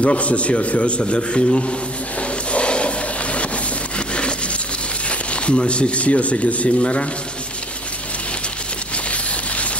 Δόξα Σύ ο Θεός αδερφοί μου. Μας εξίωσε και σήμερα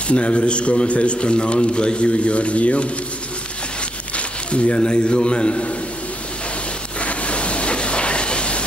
να βρισκόμεθα στον ναό του Αγίου Γεωργίου για να ειδούμε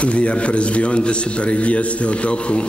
διαπρεσβειώντες υπεραγίας Θεοτόκου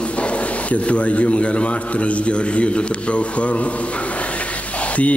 και του Αγίου Μεγαλομάρτυρος Γεωργίου του Τροπεοφόρου τι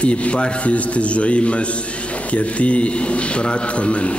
υπάρχει στη ζωή μας και τι πράττωμεν.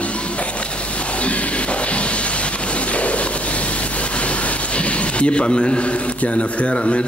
Είπαμε και αναφέραμε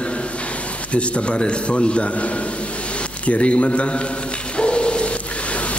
στα παρελθόντα κηρύγματα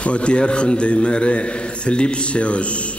ότι έρχονται οι μέρε θλίψεως,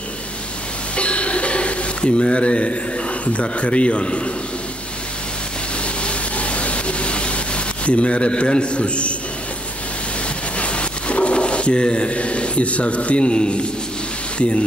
οι μέρε δακρύων, οι μέρε πένθους και εις αυτήν την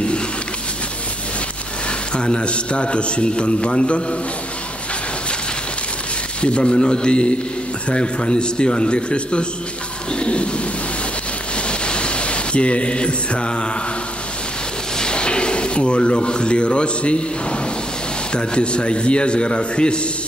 αναστάτωση των πάντων. Είπαμε ότι θα εμφανιστεί ο Αντίχριστος και θα ολοκληρώσει τα της Αγίας Γραφής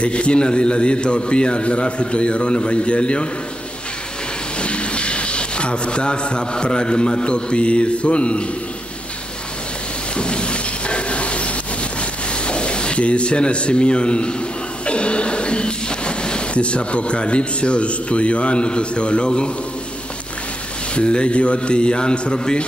εκείνα δηλαδή τα οποία γράφει το Ιερόν Ευαγγέλιο αυτά θα πραγματοποιηθούν. Και σε ένα σημείο της Αποκαλύψεως του Ιωάννου του Θεολόγου λέγει ότι οι άνθρωποι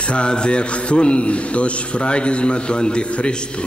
θα δεχθούν το σφράγισμα του Αντιχρίστου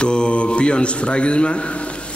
το οποίο σφράγισμα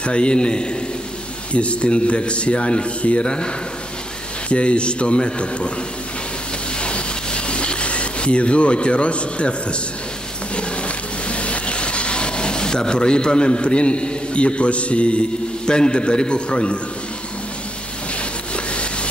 θα είναι στην δεξιά χείρα και στο μέτωπο. Ιδού ο καιρός έφτασε. Τα προείπαμε πριν 25 περίπου χρόνια.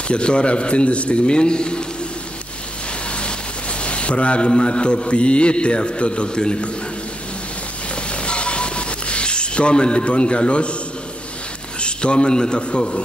Και τώρα αυτήν τη στιγμή πραγματοποιείται αυτό το οποίο είπαμε. Στόμεν λοιπόν καλός, στόμεν με τα φόβου.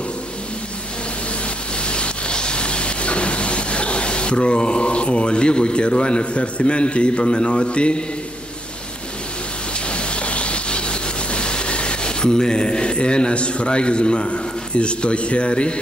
Προ ο λίγο καιρό ανεφέρθημεν και είπαμε ότι με ένας σφράγισμα στο χέρι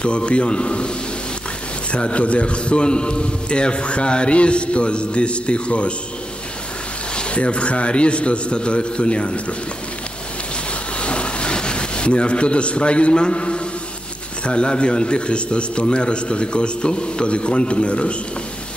το οποίο θα το δεχθούν ευχαρίστως δυστυχώς ευχαρίστως θα το δεχτούν οι άνθρωποι με αυτό το σφράγισμα θα λάβει ο Αντίχριστος το μέρος το δικό του, το δικό του μέρος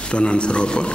των ανθρώπων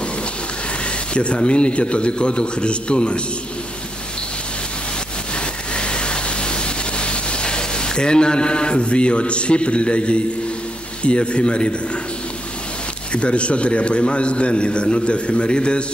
και θα μείνει και το δικό του Χριστού μας. Έναν βιοτσίπ λέγει η εφημερίδα. Οι περισσότεροι από εμάς δεν είδαν ούτε εφημερίδες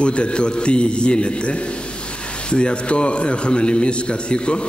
ούτε το τι γίνεται. Δι' αυτό έχουμε εμείς καθήκον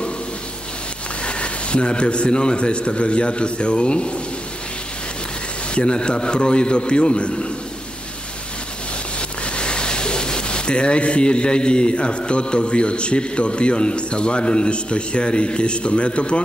να απευθυνόμεθα στα παιδιά του Θεού και να τα προειδοποιούμε. Έχει λέγει αυτό το βιοτσίπ το οποίο θα βάλουν στο χέρι και στο μέτωπο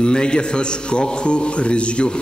μέγεθος κόκκου ρυζιού.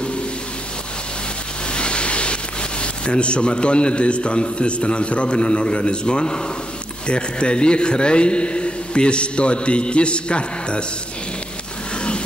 Ενσωματώνεται στον, στον ανθρώπινο οργανισμό εκτελεί χρέη πιστοτικής κάρτας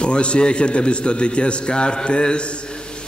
Όσοι έχετε πιστοτικές κάρτες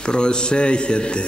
προσέχετε.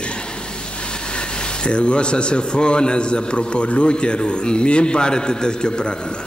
Εγώ σας εφώναζα προπολού καιρού μην πάρετε τέτοιο πράγμα.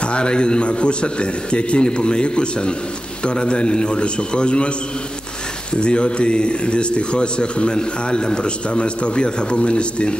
Άραγε με ακούσατε; Και εκείνοι που με ήκουσαν τώρα δεν είναι όλος ο κόσμος διότι δυστυχώς έχουμε άλλα μπροστά μας τα οποία θα πούμε στην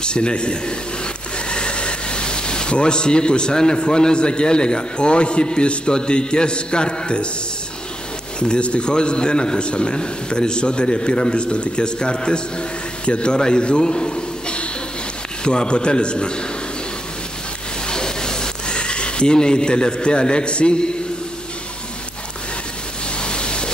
συνέχεια. Όσοι ήκουσαν φώναζα και έλεγα όχι πιστοτικές κάρτες. Δυστυχώς δεν ακούσαμε. Περισσότεροι πήραν πιστοτικές κάρτες και τώρα ειδού το αποτέλεσμα. Είναι η τελευταία λέξη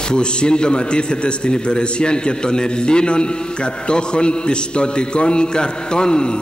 που σύντομα τίθεται στην υπηρεσία και των Ελλήνων κατόχων πιστοτικών καρτών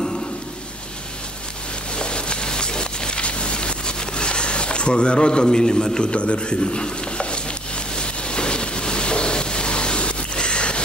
Φοβερό το μήνυμα τούτο αδερφοί μου.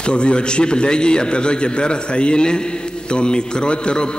Το βιοτσίπ λέγει από εδώ και πέρα θα είναι το μικρότερο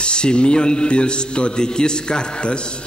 σημείο πιστοτικής κάρτας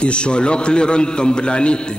εις ολόκληρον τον πλανήτη.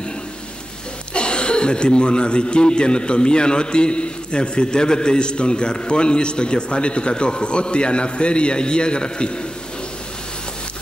Με τη μοναδική καινοτομία ότι εμφυτεύεται εις τον καρπόν ή στο κεφάλι του κατόχου. Ό,τι αναφέρει η Αγία Γραφή.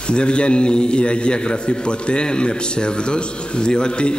Δεν βγαίνει η Αγία Γραφή ποτέ με ψεύδος διότι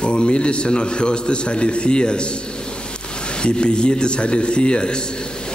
ομίλησε ο Θεός της αληθείας. Η πηγή της αληθείας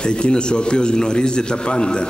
εκείνος ο οποίος γνωρίζει τα πάντα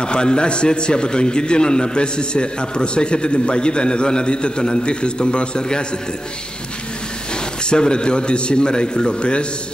απαλλάσσει έτσι από τον κίνδυνο να πέσει σε απροσέχετε την παγίδα εδώ να δείτε τον Αντίχριστο πώς εργάζεται ξέρετε ότι σήμερα οι κλοπές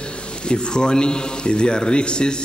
οι φόνοι, οι διαρρήξεις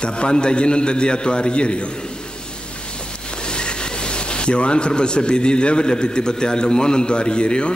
τα πάντα γίνονται δια το αργύριο. Και ο άνθρωπος επειδή δεν βλέπει τίποτε άλλο μόνο το αργύριο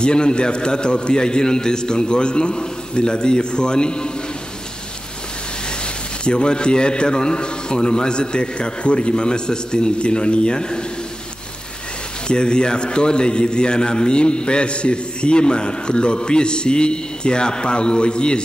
γίνονται αυτά τα οποία γίνονται στον κόσμο δηλαδή οι φόνοι και ό,τι έτερον ονομάζεται κακούργημα μέσα στην κοινωνία. Και δι' αυτό λέγει δια να μην πέσει θύμα κλοπής ή και απαγωγής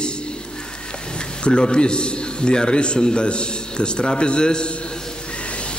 κλοπής διαρρήσοντας τις τράπεζες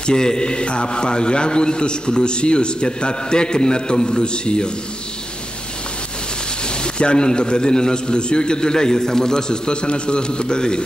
και απαγάγουν τους πλουσίους και τα τέκνα των πλουσίων. Πιάνουν το παιδί ενός πλουσίου και του λέγει θα μου δώσεις τόσα να σου δώσω το παιδί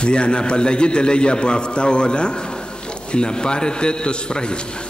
Δια να απαλλαγείτε λέγει από αυτά όλα να πάρετε το σφράγισμα.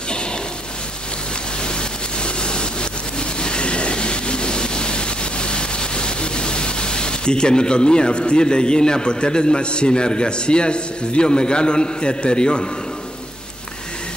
Η καινοτομία αυτή λέγει είναι αποτέλεσμα συνεργασίας δύο μεγάλων εταιριών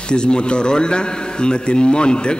της Motorola με την Montex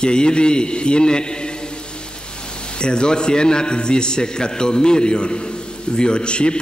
και ήδη είναι εδόθη ένα δισεκατομμύριο βιοτσίπ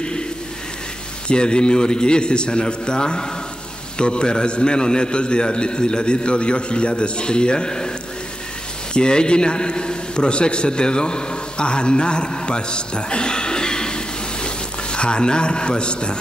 και δημιουργήθησαν αυτά το περασμένο έτος δηλαδή το 2003 και έγιναν προσέξτε εδώ ανάρπαστα. Ανάρπαστα.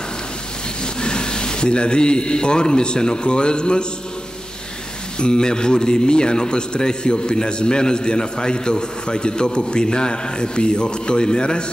Δηλαδή όρμησε ο κόσμος με βουλημία όπως τρέχει ο πεινασμένος για να φάει το φαγητό που πεινά επί 8 ημέρας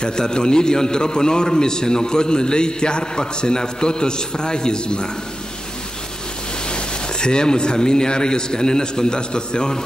Κατά τον ίδιο τρόπο όρμησε ο κόσμος λέει και άρπαξε αυτό το σφράγισμα. Θεέ μου θα μείνει άραγες κανένας κοντά στο Θεό.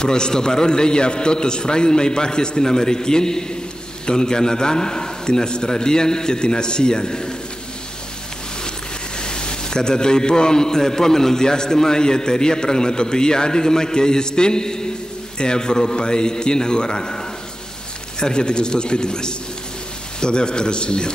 Προς το παρόν λέγει αυτό το σφράγισμα υπάρχει στην Αμερική, τον Καναδά, την Αυστραλία και την Ασία. Κατά το επόμενο διάστημα η εταιρεία πραγματοποιεί άνοιγμα και στην ευρωπαϊκή αγορά. Έρχεται και στο σπίτι μας. Το δεύτερο σημείο.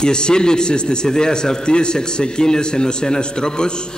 Η σύλληψη της ιδέας αυτής εξεκίνησε ως ένας τρόπος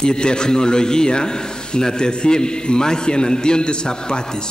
η τεχνολογία να τεθεί μάχη εναντίον της απάτης.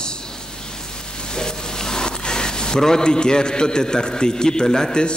Πρώτοι και έκτοτε τακτικοί πελάτες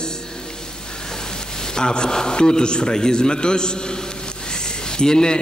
αυτού τους σφραγίσματος είναι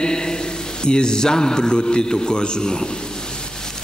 οι ζάμπλουτοι του κόσμου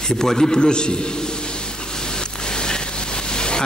οι πολύ πλούσιοι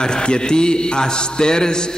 αρκετοί αστέρες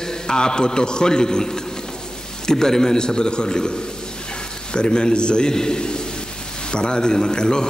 από το Hollywood. Τι περιμένεις από το Hollywood; Περιμένεις ζωή παράδειγμα καλό.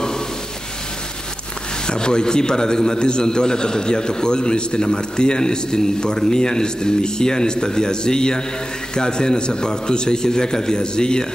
Από εκεί παραδειγματίζονται όλα τα παιδιά του κόσμου στην αμαρτία, στην πορνεία, στην μοιχεία, στα διαζύγια. Κάθε ένας από αυτούς έχει δέκα διαζύγια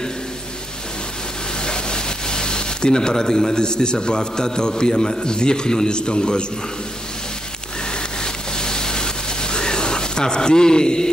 τι να παραδειγματιστείς από αυτά τα οποία δείχνουν στον κόσμο. Αυτοί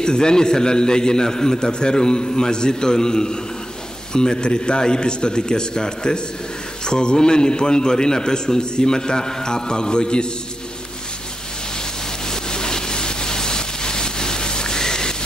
δεν ήθελαν λέγει να μεταφέρουν μαζί των μετρητά ή πιστοτικές κάρτες. Φοβούμε λοιπόν μπορεί να πέσουν θύματα απαγωγής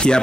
η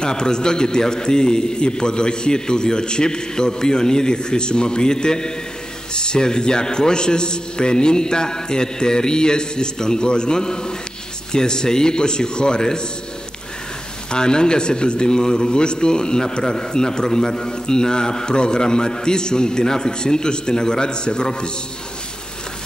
απροσδόκητη αυτή υποδοχή του βιοτσίπ το οποίο ήδη χρησιμοποιείται σε 250 εταιρείες στον κόσμο και σε 20 χώρες ανάγκασε τους δημιουργούς του να, να, να προγραμματίσουν την άφηξή τους στην αγορά της Ευρώπης.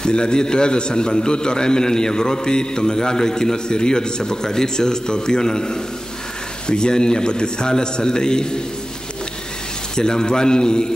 Δηλαδή το έδωσαν παντού, τώρα έμειναν η Ευρώπη, το μεγάλο εκείνο θηρίο της Αποκαλύψεως, το οποίο βγαίνει από τη θάλασσα λέει και λαμβάνει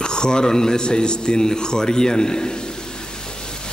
χώρον μέσα στην χωρία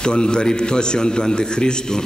των περιπτώσεων του Αντιχρίστου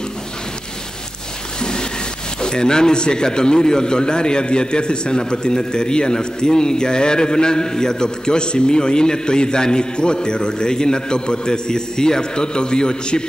1,5 εκατομμύριο δολάρια διατέθησαν από την εταιρεία αυτήν για έρευνα για το ποιο σημείο είναι το ιδανικότερο λέγει να τοποθετηθεί αυτό το βιοτσίπ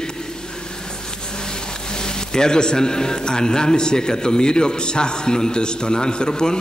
έδωσαν 1,5 εκατομμύριο ψάχνοντες τον άνθρωπο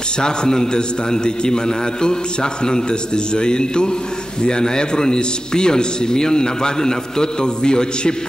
ψάχνοντες τα αντικείμενά του ψάχνοντες τη ζωή του για να έβρουν εις ποιον σημείων να βάλουν αυτό το βιοτσίπ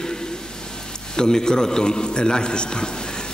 το μικρό, το ελάχιστο.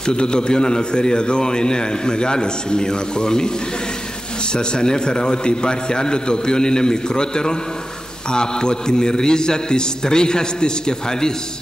Τούτο το οποίο αναφέρει εδώ είναι μεγάλο σημείο ακόμη. Σας ανέφερα ότι υπάρχει άλλο το οποίο είναι μικρότερο από την ρίζα της τρίχας της κεφαλής.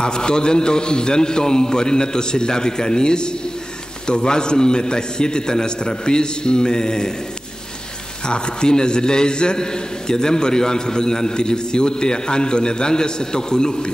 Αυτό δεν το, δεν το μπορεί να το συλλάβει κανείς. Το βάζουμε με ταχύτητα να στραπείς με ακτίνες λέιζερ και δεν μπορεί ο άνθρωπος να αντιληφθεί ούτε αν τον εδάγκασε το κουνούπι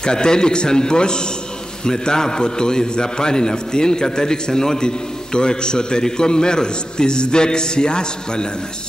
κατέληξαν πως μετά από το δαπάνη αυτήν κατέληξαν ότι το εξωτερικό μέρος της δεξιάς παλάμες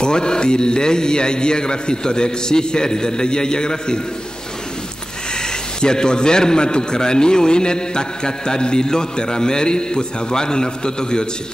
ό,τι λέει η Αγία Γραφή το δεξί χέρι δεν λέγει η Αγία Γραφή και το δέρμα του κρανίου είναι τα καταλληλότερα μέρη που θα βάλουν αυτό το βιοτσίπ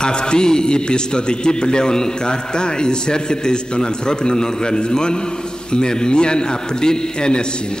Αυτή η πιστοτική πλέον κάρτα εισέρχεται στον ανθρώπινο οργανισμό με μία απλή ένεση.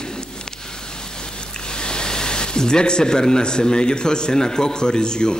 Δεν ξεπερνά σε μέγεθος ένα κόκκο ρυζιού.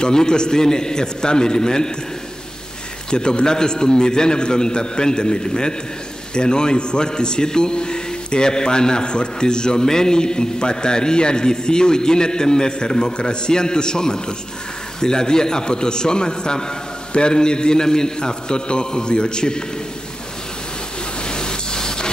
Το μήκος του είναι 7 mm και το πλάτος του 0,75 mm ενώ η φόρτισή του επαναφορτιζομένη μπαταρία λιθίου γίνεται με θερμοκρασία του σώματος Δηλαδή από το σώμα θα παίρνει δύναμη αυτό το βιοτσίπ.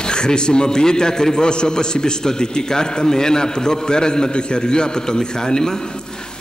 Χρησιμοποιείται ακριβώς όπως η πιστοτική κάρτα με ένα απλό πέρασμα του χεριού από το μηχάνημα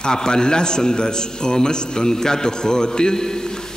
απαλλάσσοντας όμως τον κάτοχό του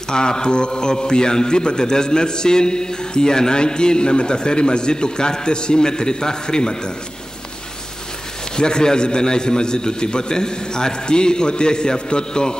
από οποιαδήποτε δέσμευση ή ανάγκη να μεταφέρει μαζί του κάρτες ή μετρητά χρήματα. Δεν χρειάζεται να έχει μαζί του τίποτε, αρκεί ότι έχει αυτό το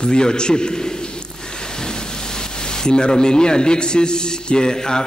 βιοτσίπ. Ημερομηνία λήξης και α...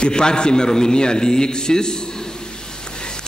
υπάρχει ημερομηνία λήξης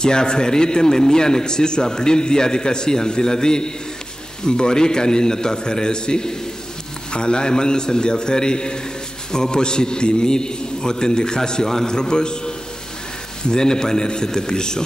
και αφαιρείται με μία εξίσου απλή διαδικασία. Δηλαδή μπορεί κανείς να το αφαιρέσει αλλά εμάς μας ενδιαφέρει όπως η τιμή όταν τη χάσει ο άνθρωπος δεν επανέρχεται πίσω.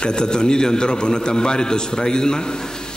Κατά τον ίδιο τρόπο όταν πάρει το σφράγισμα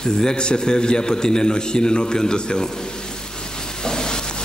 δεν ξεφεύγει από την ενοχή ενώπιον του Θεού.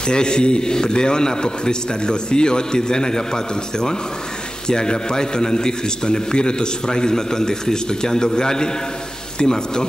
Έχει πλέον αποκρισταλωθεί ότι δεν αγαπά τον Θεό και αγαπάει τον Αντίχριστο. Επήρε το σφράγισμα του Αντιχρίστου και αν το βγάλει, τι με αυτό;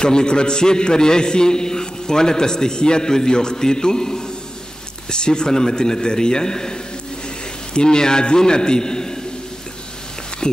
Το μικροτσίπ περιέχει όλα τα στοιχεία του ιδιοκτήτου σύμφωνα με την εταιρεία είναι αδύνατη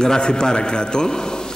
γράφει παρακάτω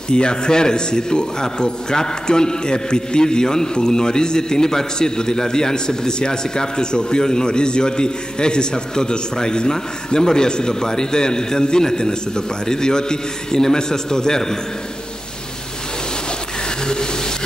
η αφαίρεση του από κάποιον επιτίδιον που γνωρίζει την ύπαρξή του. Δηλαδή αν σε πλησιάσει κάποιος ο οποίος γνωρίζει ότι έχεις αυτό το σφράγισμα δεν μπορεί να σου το πάρει, δεν, δεν δύναται να σου το πάρει διότι είναι μέσα στο δέρμα.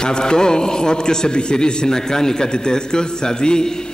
Αυτό όποιος επιχειρήσει να κάνει κάτι τέτοιο θα δει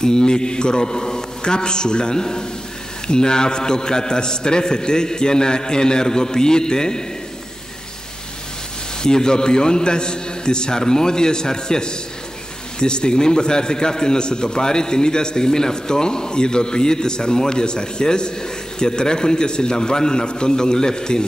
μικροκάψουλα να αυτοκαταστρέφεται και να ενεργοποιείται ειδοποιώντας τις αρμόδιες αρχές τη στιγμή που θα έρθει κάποιος να σου το πάρει την ίδια στιγμή αυτό ειδοποιεί τις αρμόδιες αρχές και τρέχουν και συλλαμβάνουν αυτόν τον κλέπτη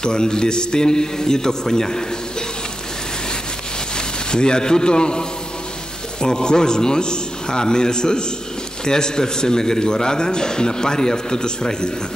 τον ληστήν ή το φωνιά δια τούτο ο κόσμος αμέσως έσπευσε με γρηγοράδα να πάρει αυτό το σφράγισμα.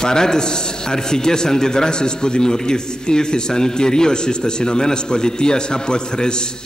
Παρά τις αρχικές αντιδράσεις που δημιουργήθησαν κυρίως στις Ηνωμένες Πολιτείες από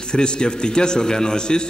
θρησκευτικές οργανώσεις,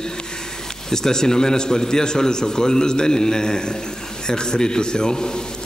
στις Ηνωμένες Πολιτείες όλος ο κόσμος δεν είναι εχθροί του Θεού.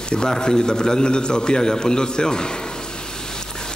Υπάρχουν και τα πλάσματα τα οποία αγαπούν τον Θεό.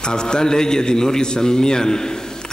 Αυτά λέγει δημιούργησαν μια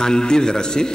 αντίδραση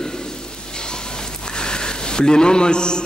πλην όμως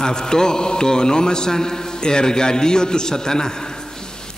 αυτό το ονόμασαν εργαλείο του σατανά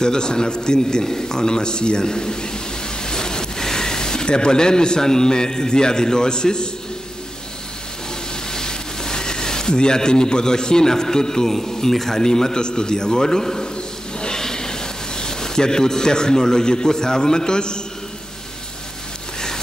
του έδωσαν αυτήν την ονομασία επολέμησαν με διαδηλώσεις δια την υποδοχή αυτού του μηχανήματος του διαβόλου και του τεχνολογικού θαύματος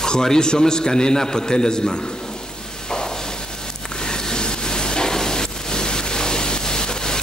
χωρίς όμως κανένα αποτέλεσμα.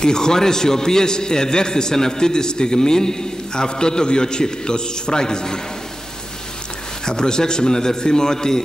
Οι χώρες οι οποίες εδέχθησαν αυτή τη στιγμή αυτό το βιοτσίπ, το σφράγισμα. Θα προσέξουμε αδερφοί μου ότι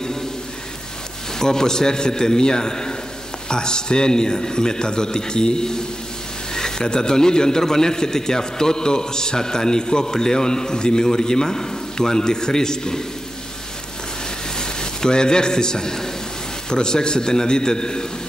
όπως έρχεται μία ασθένεια μεταδοτική κατά τον ίδιο τρόπο έρχεται και αυτό το σατανικό πλέον δημιούργημα του Αντιχρίστου το εδέχθησαν προσέξτε να δείτε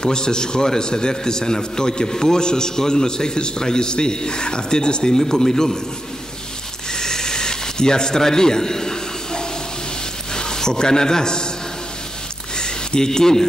πόσες χώρες εδέχθησαν αυτό και πόσος κόσμος έχει σφραγιστεί αυτή τη στιγμή που μιλούμε. Η Αυστραλία ο Καναδάς η Κίνα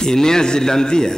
η Νέα Ζηλανδία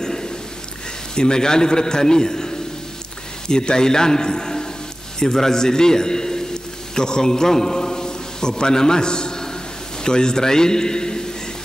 η Μεγάλη Βρετανία η Ταϊλάνδη η Βραζιλία το Χονγκόνγκ ο Παναμάς το Ισραήλ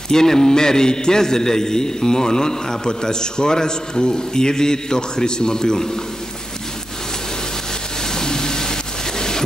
είναι μερικές λέγει μόνο από τα χώρες που ήδη το χρησιμοποιούν.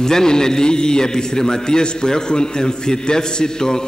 Δεν είναι λίγοι οι επιχειρηματίες που έχουν εμφυτεύσει το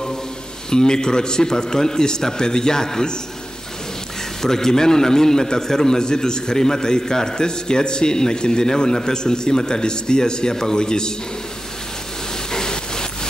μικροτσίπ αυτόν στα παιδιά τους προκειμένου να μην μεταφέρουν μαζί τους χρήματα ή κάρτες και έτσι να κινδυνεύουν να πέσουν θύματα ληστείας ή απαγωγής.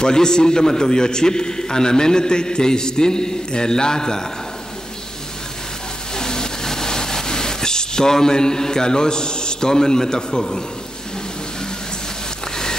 Πολύ σύντομα το βιοτσίπ αναμένεται και στην Ελλάδα. Στόμεν καλός, στόμεν μεταφόβων.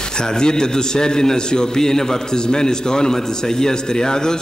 Θα δείτε τους Έλληνες οι οποίοι είναι βαπτισμένοι στο όνομα της Αγίας Τριάδος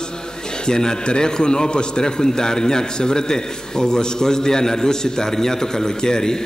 και να τρέχουν όπως τρέχουν τα αρνιά. Ξεβρετε, ο βοσκός διαναλούσει τα αρνιά το καλοκαίρι,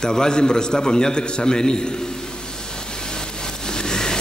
τα βάζει μπροστά από μια δεξαμενή.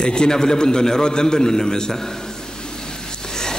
Εκείνα βλέπουν το νερό δεν μπαίνουν μέσα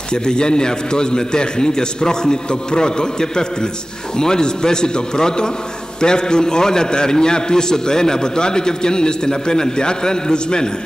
και πηγαίνει αυτός με τέχνη και σπρώχνει το πρώτο και πέφτει μέσα. Μόλις πέσει το πρώτο πέφτουν όλα τα αρνιά πίσω το ένα από το άλλο και βγαίνουν στην απέναντι άκρα λουσμένα.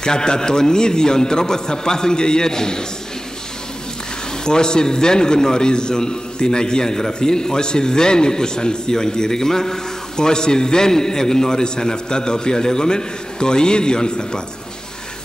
Κατά τον ίδιο τρόπο θα πάθουν και οι Έλληνες. Όσοι δεν γνωρίζουν την Αγία Γραφή, όσοι δεν ήκουσαν Θείον Κήρυγμα, όσοι δεν εγνώρισαν αυτά τα οποία λέγουμε, το ίδιο θα πάθουν.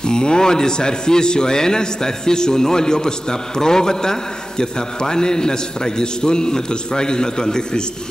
Μόλις αρχίσει ο ένας θα αρχίσουν όλοι όπως τα πρόβατα και θα πάνε να σφραγιστούν με το σφράγισμα του Αντιχρίστου.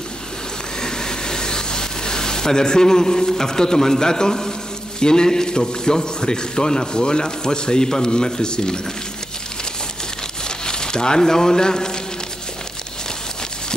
Αδερφοί μου, αυτό το μαντάτο είναι το πιο φρικτό από όλα όσα είπαμε μέχρι σήμερα. Τα άλλα όλα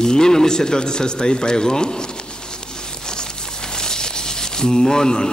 μην νομίζετε ότι σας τα είπα εγώ μόνον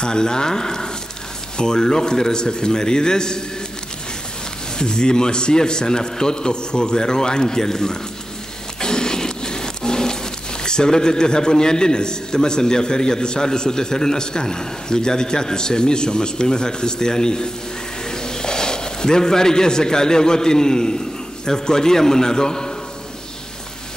αλλά ολόκληρες εφημερίδες δημοσίευσαν αυτό το φοβερό άγγελμα. Ξέρετε τι θα πούν οι Έλληνες; Δεν μας ενδιαφέρει για τους άλλους ότι θέλουν να σκάνουν δουλειά δικιά τους. Εμείς όμως που είμαστε χριστιανοί. Δεν βαριέσαι καλή εγώ την ευκολία μου να δω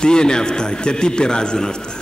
τι είναι αυτά και τι πειράζουν αυτά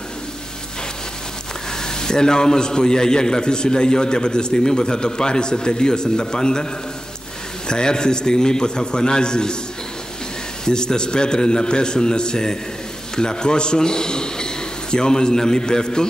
Έλα όμως που η Αγία Γραφή σου λέγει ότι από τη στιγμή που θα το πάρεις σε τελείωσαν τα πάντα. Θα έρθει η στιγμή που θα φωνάζεις. Στις πέτρες να πέσουν να σε πλακώσουν και όμως να μην πέφτουν.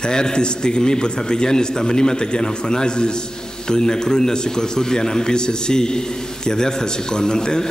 Θα έρθει η στιγμή που θα πηγαίνεις στα μνήματα και να φωνάζεις του νεκρού να σηκωθούν για να μπεις εσύ και δεν θα σηκώνονται.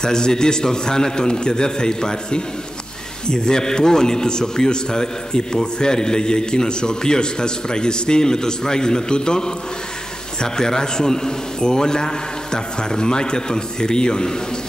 Θα ζητείς τον θάνατο και δεν θα υπάρχει οι δεπόνοι τους οποίους θα υποφέρει λέγει εκείνος ο οποίος θα σφραγιστεί με το σφράγισμα τούτο θα περάσουν όλα τα φαρμάκια των θηρίων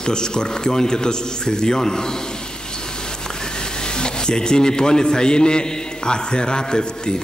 των σκορπιών και των φιδιών. Και εκείνη η πόνη θα είναι αθεράπευτη.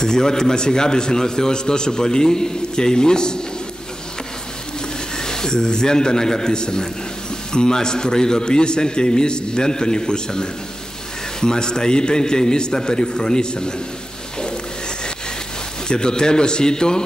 Διότι μας αγάπησε ο Θεός τόσο πολύ και εμείς δεν τον αγαπήσαμε μας προειδοποίησαν και εμείς δεν τον ακούσαμε μας τα είπε και εμείς τα περιφρονήσαμε. Και το τέλος ήτο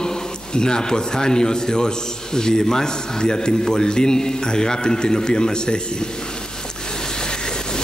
να αποθάνει ο Θεός δι' μας δια την πολλή αγάπη την οποία μας έχει.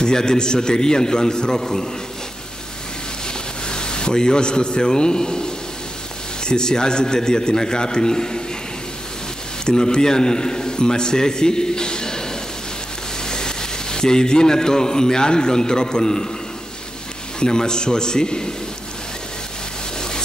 Δια την σωτηρία του ανθρώπου. Ο Υιός του Θεού θυσιάζεται δια την αγάπη την οποία μας έχει και η δύνατο με άλλον τρόπο να μας σώσει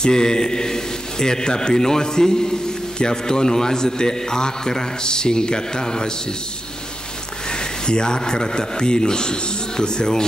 και εταπεινώθη και αυτό ονομάζεται άκρα συγκατάβασης η άκρα ταπείνωσης του Θεού.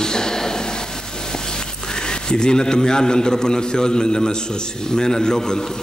Η δύνατο με άλλον τρόπο ο Θεός μας να μας σώσει με έναν λόγο Του.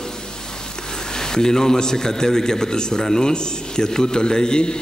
Πλην όμως εκατέβηκε από τους ουρανούς και τούτο λέγει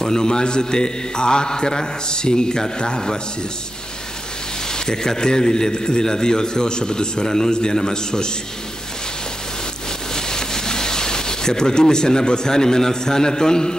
ονομάζεται άκρα συγκατάβασης εκατέβη δηλαδή ο Θεός από τους ουρανούς για να μας σώσει. Και προτίμησε να αποθάνει με έναν θάνατον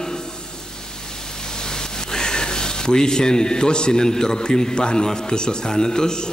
που είχε τόση εντροπή πάνω αυτός ο θάνατος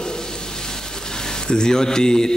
διότι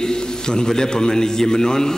τον βλέπουμε γυμνών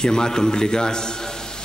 γεμάτον πληγάς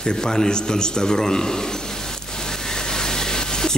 επάνω στον σταυρόν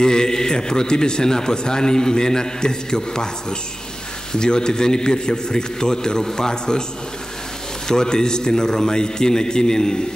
και προτίμησε να αποθάνει με ένα τέτοιο πάθος. Διότι δεν υπήρχε φρικτότερο πάθος. Τότε στην Ρωμαϊκή εκείνη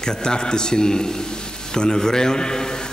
κατάφτιση των Εβραίων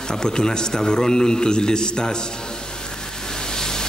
από το να σταυρώνουν τους ληστάς.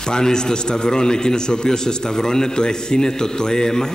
Πάνω στο σταυρόν εκείνος ο οποίος σταυρώνε το εχίνετο το αίμα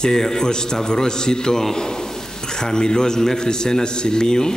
και ο σταυρός ήταν χαμηλός μέχρι σε ένα σημείο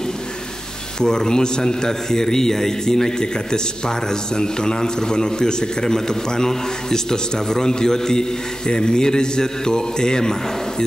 που ορμούσαν τα θηρία εκείνα και κατεσπάραζαν τον άνθρωπο ο οποίος εκρέματο πάνω στο σταυρό διότι εμύριζε το αίμα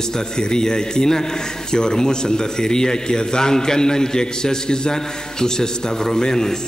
στα θηρία εκείνα και ορμούσαν τα θηρία και δάγκαναν και εξέσχιζαν τους εσταυρωμένους.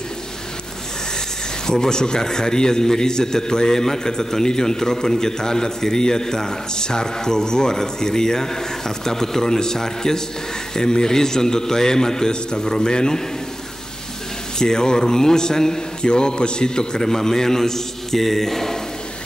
Όπως ο Καρχαρίας μυρίζεται το αίμα κατά τον ίδιο τρόπο και τα άλλα θηρία, τα σαρκοβόρα θηρία, αυτά που τρώνε σάρκες, εμυρίζονται το αίμα του εσταυρωμένου και ορμούσαν και όπως ήταν κρεμαμένος και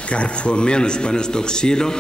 καρφωμένος πάνω στο ξύλο,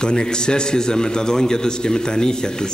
τον εξέσχιζαν με τα δόντια τους και με τα νύχια τους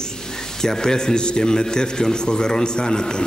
και απέθνησε με τέτοιων φοβερών θάνατων.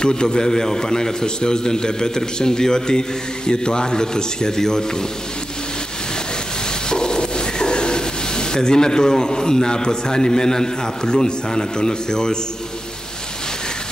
Τούτο βέβαια ο Πανάγαθος Θεός δεν το επέτρεψε διότι είναι το άλλο το σχέδιό του. Εδύνατο να αποθάνει με έναν απλούν θάνατον ο Θεός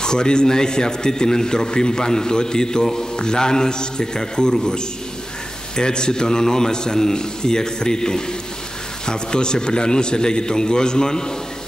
χωρίς να έχει αυτή την εντροπή πάνω του ότι είναι το πλάνος και κακούργος. Έτσι τον ονόμασαν οι εχθροί του. Αυτός σε πλανούσε λέγει τον κόσμο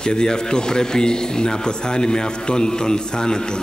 και δι' αυτό πρέπει να αποθάνει με αυτόν τον θάνατον.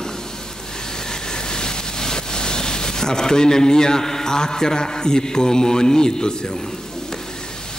Αυτό είναι μία άκρα υπομονή του Θεού.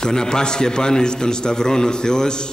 Το να πάσχει επάνω στον Σταυρό ο Θεός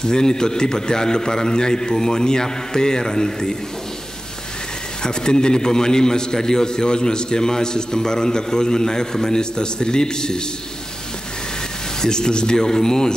δεν είναι το τίποτε άλλο παρά μια υπομονή απέραντη. Αυτήν την υπομονή μας καλεί ο Θεός μας και εμάς στον παρόντα κόσμο να έχουμε στα θλίψεις, στους διωγμούς,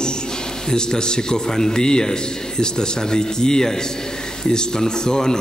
στα συκοφαντίας, στα αδικίας, στον φθόνο,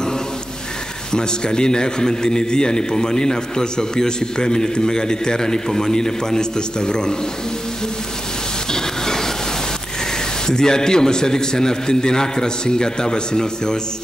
μας καλεί να έχουμε την ιδία υπομονή είναι αυτός ο οποίος υπέμεινε τη μεγαλύτερα υπομονή είναι πάνω στο σταυρό. Γιατί όμως έδειξε αυτήν την άκρα συγκατάβαση ο Θεός.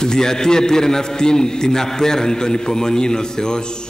Γιατί επήρε αυτήν την απέραντον υπομονή ο Θεός.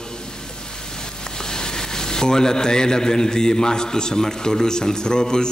Όλα τα έλαβεν δι' εμάς τους αμαρτωλούς ανθρώπους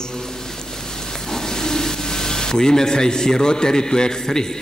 που είμαι θα οι χειρότεροι του εχθροί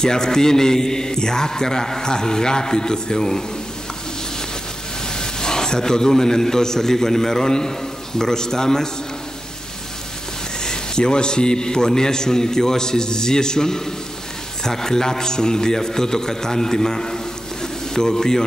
και αυτή είναι η άκρα αγάπη του Θεού. Θα το δούμε εν τόσο λίγων ημερών μπροστά μας. Και όσοι πονέσουν και όσοι ζήσουν θα κλάψουν δι' αυτό το κατάντημα το οποίο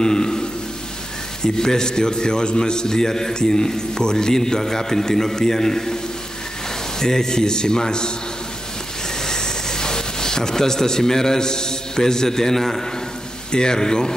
υπέστη ο Θεός μας δια την πολύ του αγάπη την οποία έχει εις αυτά στα ημέρας παίζεται ένα έργο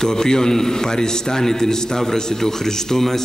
το οποίο παριστάνει την Σταύρωση του Χριστού μας,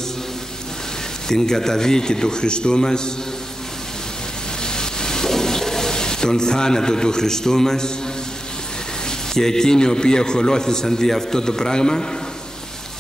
την καταδίκη του Χριστού μας, τον θάνατο του Χριστού μας και εκείνοι οι οποίοι ακολούθησαν δι' αυτό το πράγμα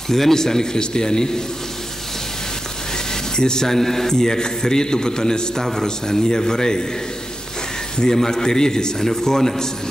δεν ήσαν οι χριστιανοί ήσαν οι εχθροί του που τον εσταύρωσαν οι Εβραίοι. Διαμαρτυρήθησαν, ευχόναξαν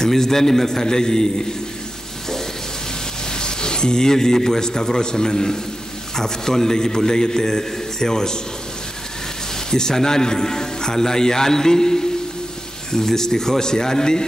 εμείς δεν είμαι θα λέγει οι ίδιοι που εσταυρώσαμε αυτόν λέγει που λέγεται Θεός. Ήσαν άλλοι αλλά οι άλλοι δυστυχώς οι άλλοι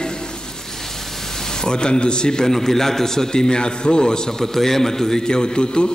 όταν τους είπε ο Πιλάτος ότι είμαι αθώος από το αίμα του δικαίου τούτου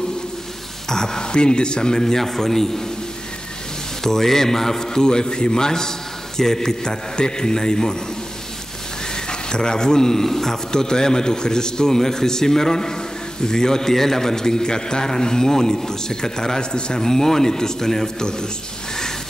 απήντησα με μια φωνή. Το αίμα αυτού εφημάς και επί τα τέπνα ημών. Τραβούν αυτό το αίμα του Χριστού μέχρι σήμερα διότι έλαβαν την κατάραν μόνοι τους εκαταράστησαν μόνοι τους τον εαυτό τους.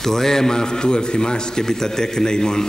Το αίμα αυτού εφημάς και επί τα τέκνα ημών.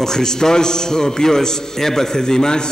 Ο Χριστός ο οποίος έπαθε δημάς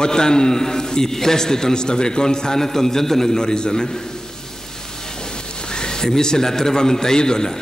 όταν υπέστη των σταυρικών θάνατων δεν τον εγνωρίζαμε εμείς ελατρεύαμε τα είδωλα.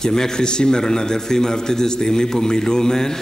Και μέχρι σήμερα αδερφοί με αυτή τη στιγμή που μιλούμε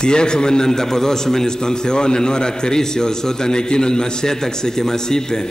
τι έχουμε να ανταποδώσουμε στον Θεό εν ώρα κρίσεως όταν Εκείνος μας έταξε και μας είπε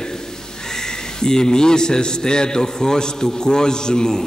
εστε το φως του κόσμου.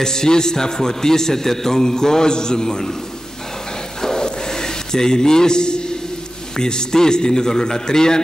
Εσείς θα φωτίσετε τον κόσμο και εμείς πιστοί στην ειδωλολατρία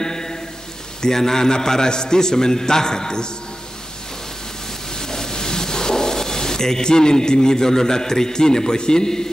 για να αναπαραστήσουμε τάχατες εκείνη την ειδωλολατρική εποχή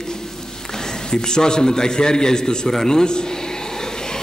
υψώσαμε τα χέρια εις τους ουρανούς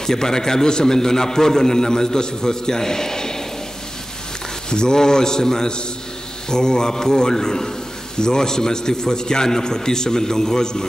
και παρακαλούσαμε τον Απόλλωνα να μας δώσει φωτιά. Δώσε μας ο Απόλλων δώσε μας τη φωτιά να φωτίσουμε τον κόσμο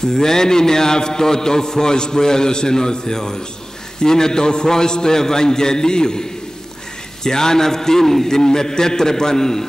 δεν είναι αυτό το φως που έδωσε ο Θεός. Είναι το φως του Ευαγγελίου. Και αν αυτήν την μετέτρεπαν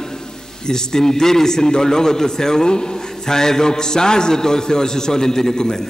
στην τήρηση το Λόγο του Θεού θα εδοξάζεται ο Θεός σε όλη την οικουμένη.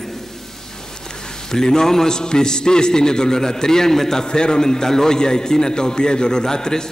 Πλην όμως πιστοί στην ειδωλολατρία μεταφέρομαι τα λόγια εκείνα τα οποία οι ειδωλολάτρες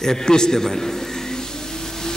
επίστευαν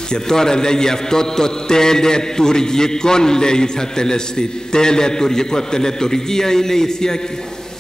και τώρα λέγει αυτό το τελετουργικό λέει θα τελεστεί τελετουργικό τελετουργία είναι η Θεία,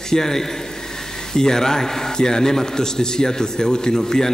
θεία ιερά και ανέμακτος θυσία του Θεού την οποία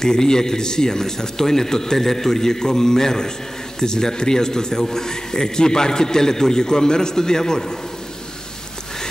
τηρεί η Εκκλησία μας. Αυτό είναι το τελετουργικό μέρος της λατρείας του Θεού. Εκεί υπάρχει τελετουργικό μέρος του διαβόλου.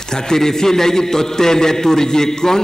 Θα τηρηθεί λέγει το τελετουργικό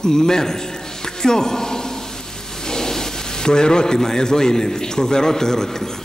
μέρος. Ποιο; Το ερώτημα εδώ είναι φοβερό το ερώτημα.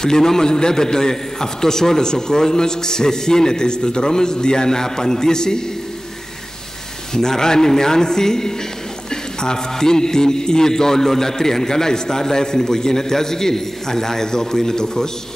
Πλην όμως βλέπετε αυτός όλος ο κόσμος ξεχύνεται στους δρόμους για να απαντήσει να ράνει με άνθη αυτήν την ειδωλολατρία καλά στα άλλα έθνη που γίνεται ας γίνει. Αλλά εδώ που είναι το φως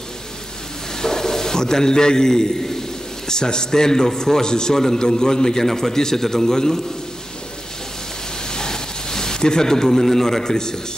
όταν λέγει σας στέλνω φως σε όλον τον κόσμο για να φωτίσετε τον κόσμο τι θα του πούμε εν ώρα κρίσεως;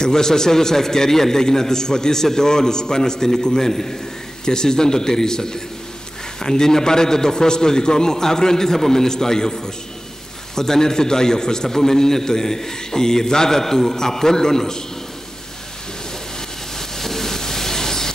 Εγώ σας έδωσα ευκαιρία λέγει να τους φωτίσετε όλους πάνω στην οικουμένη και εσείς δεν το τηρήσατε. Αντί να πάρετε το φως το δικό μου αύριο τι θα πούμε στο Άγιο Φως; Όταν έρθει το Άγιο Φως θα πούμε είναι το, η δάδα του Απόλλωνος.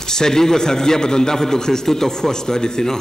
Σε λίγο θα βγει από τον τάφο του Χριστού το φως το αληθινό.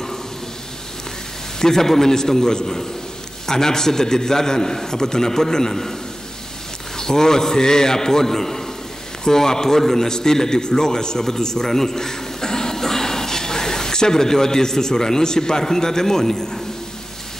Τι θα πούμε στον κόσμο; Ανάψετε τη δάδα από τον Απόλλωνα Ω Θεέ Απόλλων ο Απόλλωνα στείλε τη φλόγα σου από τους ουρανούς. Ξέρετε ότι στους ουρανούς υπάρχουν τα δαιμόνια.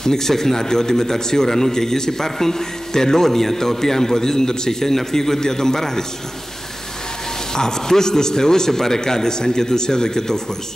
Μην ξεχνάτε ότι μεταξύ ουρανού και γης υπάρχουν τελώνια τα οποία εμποδίζουν τα ψυχές να φύγουν για τον παράδεισο. Αυτούς τους θεούς επαρεκάλεσαν και τους έδωκε το φως.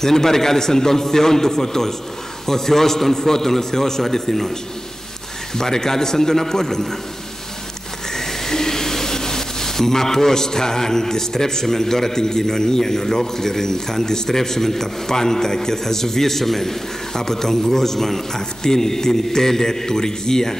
Δεν επαρεκάλεσαν τον Θεό του φωτός ο Θεός των φώτων ο Θεός ο αληθινός. Επαρεκάλεσαν τον Απόλλωνα. Μα πώς θα αντιστρέψουμε τώρα την κοινωνία ολόκληρη, θα αντιστρέψουμε τα πάντα και θα σβήσουμε από τον κόσμο αυτήν την τελετουργία.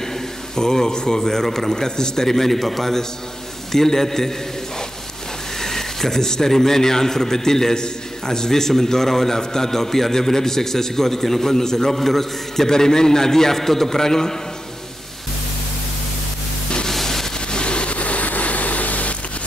Ω φοβερό πράγμα, καθυστερημένοι παπάδες Τι λέτε, καθυστερημένοι άνθρωποι, τι λες, ας σβήσουμε τώρα όλα αυτά τα οποία δεν βλέπεις εξασηκώθηκε ο κόσμος ολόκληρος και περιμένει να δει αυτό το πράγμα.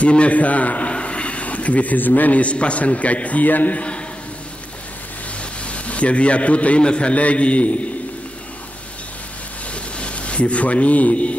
Είναι θα βυθισμένοι σπάσαν κακίαν και δια τούτο είμαι θα λέγει η φωνή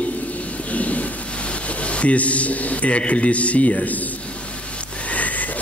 της Εκκλησίας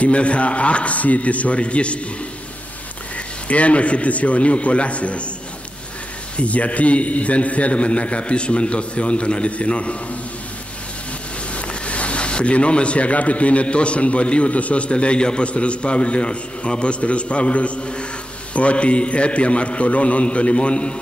είμαι θα άξιοι της οργής του. Ένοχοι της αιωνίου κολάσεως γιατί δεν θέλουμε να αγαπήσουμε τον Θεό των αληθινών. Πληνόμας η αγάπη του είναι τόσο πολύ ούτως ώστε λέγει ο Απόστολος Παύλος, ο Απόστολος Παύλος ότι έτη αμαρτωλών των ημών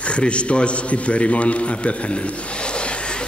Χριστός υπέρ ημών απέθανε.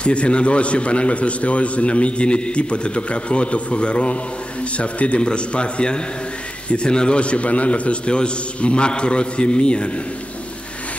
Ήθελε να δώσει ο Πανάγαθος Θεός να μην γίνει τίποτε το κακό, το φοβερό σε αυτή την προσπάθεια. Ήθελε να δώσει ο Πανάγαθος Θεός μακροθυμία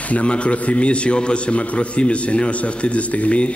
να μακροθυμήσει όπως σε μακροθύμησε νέος αυτή τη στιγμή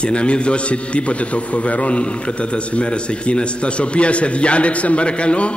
και να μην δώσει τίποτε το φοβερό κατά τα σημέρα εκείνας τα οποία σε διάλεξαν παρακαλώ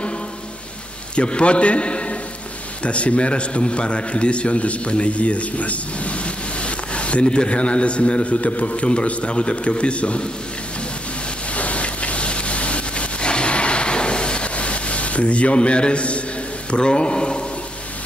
και πότε; Τα σημέρα των παρακλήσεων της Παναγίας μας δεν υπήρχαν άλλες ημέρες ούτε από πιο μπροστά ούτε πιο πίσω. Δύο μέρες προ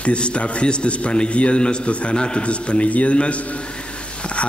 της ταφής της Παναγίας μας του θανάτου της Παναγίας μας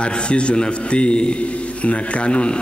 αρχίζουν αυτοί να κάνουν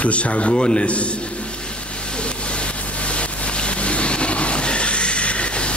τους αγώνες.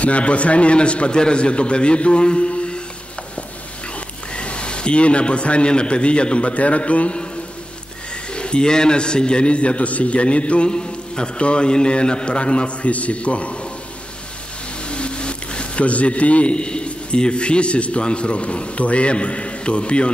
Να αποθάνει ένας πατέρας για το παιδί του ή να αποθάνει ένα παιδί για τον πατέρα του ή ένας συγγενής για το συγγενή του αυτό είναι ένα πράγμα φυσικό. Το ζητεί η φύση του ανθρώπου το αίμα το οποίο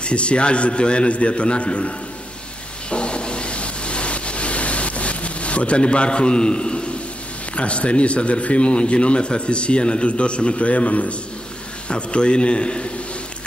θυσιάζεται ο ένας δια τον άλλον. Όταν υπάρχουν ασθενείς αδερφοί μου γινόμεθα θυσία να τους δώσουμε το αίμα μας. Αυτό είναι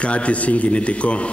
κάτι συγκινητικό.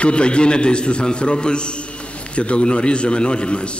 Τούτο γίνεται στους ανθρώπους και το γνωρίζουμε όλοι μας.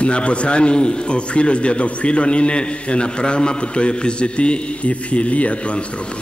Να αποθάνει ο φίλος δια των φίλων είναι ένα πράγμα που το επιζητεί η φιλία του ανθρώπου.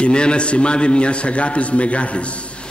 Είναι ένα σημάδι μιας αγάπης μεγάλης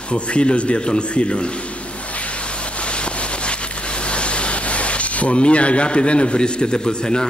ο φίλος δια των φίλων μία αγάπη δεν βρίσκεται πουθενά.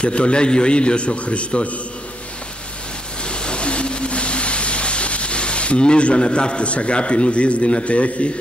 Και το λέγει ο ίδιος ο Χριστός. Μίζωνα ταύτης αγάπη νου δεις δυνατέ έχει.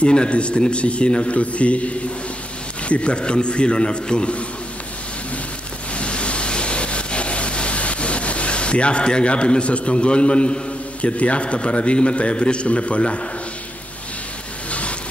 Ή να της την ψυχή να αυτουθεί υπέρ των φίλων αυτού τι αυτή αγάπη μέσα στον κόσμο και τι αυτά παραδείγματα ευρίσκουμε πολλά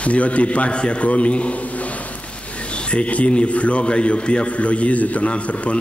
διότι υπάρχει ακόμη εκείνη η φλόγα η οποία φλογίζει τον άνθρωπο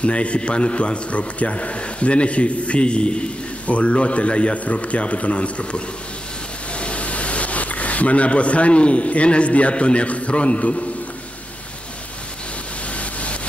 να έχει πάνω του ανθρωπιά. Δεν έχει φύγει ολότελα η ανθρωπιά από τον άνθρωπο. Μα να αποθάνει ένας δια των εχθρών του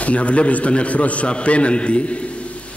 να βλέπεις τον εχθρό σου απέναντι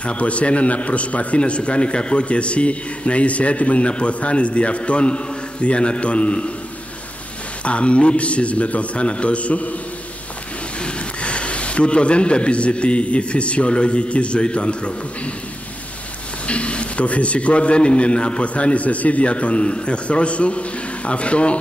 από σένα να προσπαθεί να σου κάνει κακό και εσύ να είσαι έτοιμος να αποθάνεις δια αυτόν για να τον αμύψεις με τον θάνατό σου. Τούτο δεν το επιζητεί η φυσιολογική ζωή του ανθρώπου. Το φυσικό δεν είναι να αποθάνεις εσύ δια τον εχθρό σου. Αυτό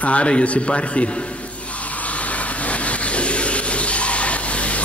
άραγες υπάρχει.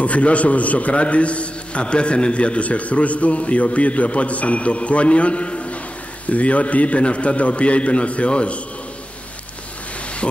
Ο φιλόσοφος Σοκράτης απέθανε δια τους εχθρούς του οι οποίοι του επότισαν το κόνιον διότι είπεν αυτά τα οποία είπεν ο Θεός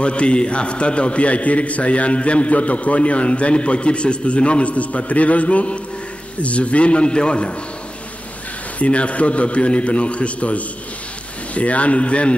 ότι αυτά τα οποία κήρυξα εάν δεν πιω το κόνιο αν δεν υποκύψω στους νόμους της πατρίδας μου σβήνονται όλα. Είναι αυτό το οποίο είπε ο Χριστός. Εάν δεν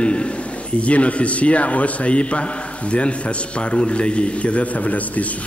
γίνω θυσία όσα είπα δεν θα σπαρούν λέγει και δεν θα βλαστήσουν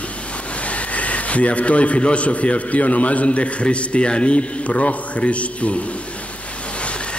Γι' αυτό οι φιλόσοφοι αυτοί ονομάζονται χριστιανοί προ Χριστού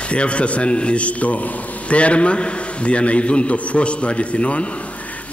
έφτασαν στο τέρμα για να ειδούν το φως του αληθινών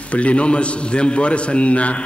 πλην όμως δεν μπόρεσαν να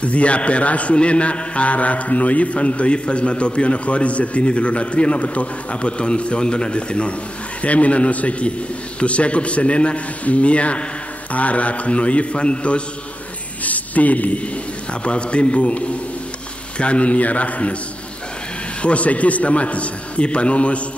διαπεράσουν ένα αραχνοήφαντο ύφασμα το οποίο χώριζε την ιδωλολατρία από, το, από τον Θεό των αληθινών. Έμειναν ως εκεί. Τους έκοψε ένα μια αραχνοήφαντος στήλη από αυτήν που κάνουν οι αράχνες. Ως εκεί σταμάτησα. Είπαν όμως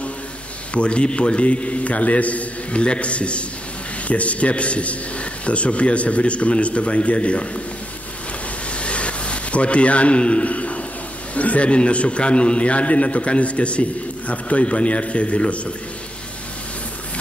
πολύ πολύ καλές λέξεις και σκέψεις τας οποίας σε βρίσκομαι στο Ευαγγέλιο. Ότι αν θέλει να σου κάνουν οι άλλοι να το κάνεις και εσύ. Αυτό είπαν οι αρχαίοι φιλόσοφοι.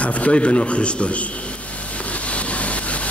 Αυτό είπε ο Χριστός.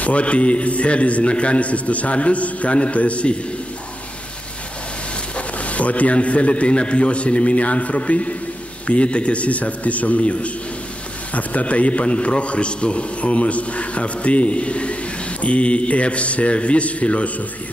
Ότι θέλεις να κάνεις στους άλλους κάνε το εσύ. Ότι αν θέλετε να ποιώσουν μείνει άνθρωποι ποιείτε και εσείς αυτής ομοίως αυτά τα είπαν προ Χριστού όμως αυτοί οι ευσεβείς φιλόσοφοι.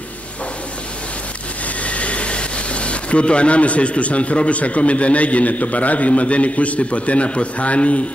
Τούτο ανάμεσα στους ανθρώπους ακόμη δεν έγινε. Το παράδειγμα δεν ακούστε ποτέ να ποθάνει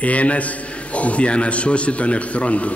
ένας για να σώσει τον εχθρόν του.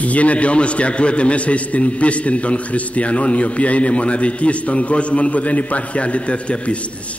Γίνεται όμως και ακούεται μέσα στην πίστη των χριστιανών η οποία είναι μοναδική στον κόσμο που δεν υπάρχει άλλη τέτοια πίστη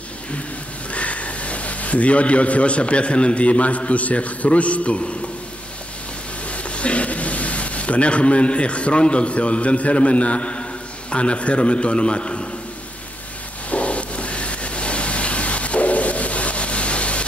διότι ο Θεός απέθανε δι' εμάς τους εχθρούς Του. Τον έχουμε εχθρόν τον Θεό δεν θέλουμε να αναφέρουμε το όνομά Του.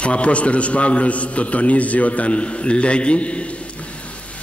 Ο Απόστολος Παύλος το τονίζει όταν λέγει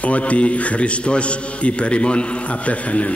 ότι Χριστός υπερημών απέθανε.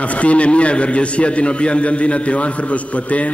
Αυτή είναι μια ευεργεσία την οποία δεν δίνεται ο άνθρωπος ποτέ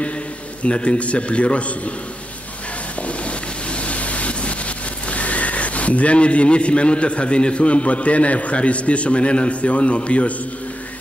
να την ξεπληρώσει. Δεν δινήθημε ούτε θα δυνηθούμε ποτέ να ευχαριστήσουμε έναν Θεό ο οποίος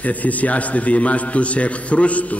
εθυσιάστε δι' εμάς τους εχθρούς Του.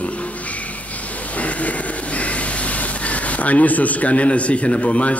Αν ίσως κανένας είχε από εμάς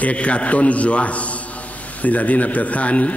εκατόν ζωάς δηλαδή να πεθάνει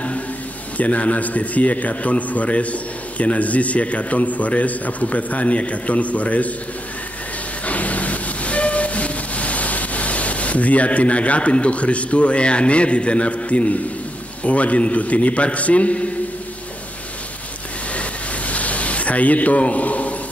και να αναστηθεί εκατόν φορές και να ζήσει εκατόν φορές αφού πεθάνει εκατόν φορές δια την αγάπη του Χριστού εάν έδιδεν αυτήν όλη του την ύπαρξη θα το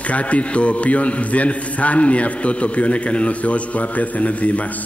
κάτι το οποίο δεν φτάνει αυτό το οποίο έκανε ο Θεός που απέθανε δι' μας.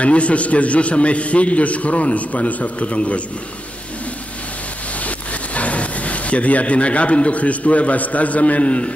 αν ίσως και ζούσαμε χίλιους χρόνους πάνω σε αυτόν τον κόσμο και δια την αγάπη του Χριστού ευαστάζαμε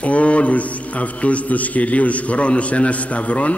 όλους αυτούς τους χιλίους χρόνους ένας σταυρόν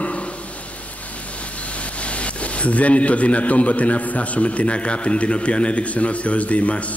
δεν είναι το δυνατόν ποτέ να φτάσουμε την αγάπη την οποία έδειξε ο Θεός δι' μας.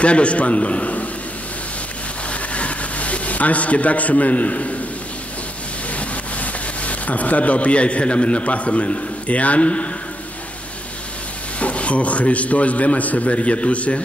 Τέλος πάντων, ας κοιτάξουμε αυτά τα οποία ήθελαμε να πάθουμε εάν ο Χριστός δεν μας ευεργετούσε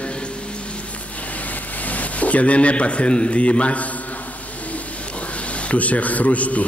και δεν έπαθεν δι' μας τους εχθρούς του.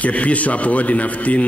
Και πίσω από όλη αυτήν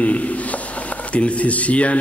την θυσία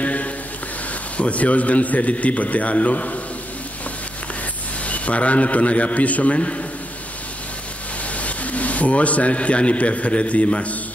ο Θεός δεν θέλει τίποτε άλλο παρά να τον αγαπήσουμε όσα και αν υπέφερε δι' μας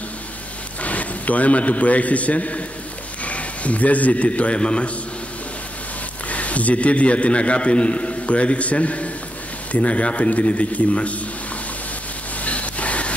το αίμα του που έχησε δεν ζητεί το αίμα μας. Ζητεί δια την αγάπη που έδειξε την αγάπη την δική μας.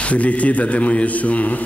Γλυκύτατε μου Ιησού μου.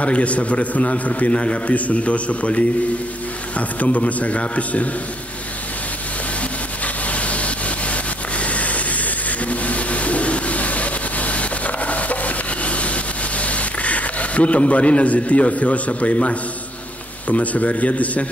Άραγε θα βρεθούν άνθρωποι να αγαπήσουν τόσο πολύ αυτόν που μας αγάπησε Τούτο μπορεί να ζητεί ο Θεός από εμάς που μας ευεργέτησε.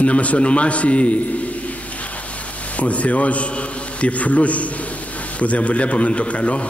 Να μας ονομάσει ο Θεός τυφλούς που δεν βλέπουμε το καλό.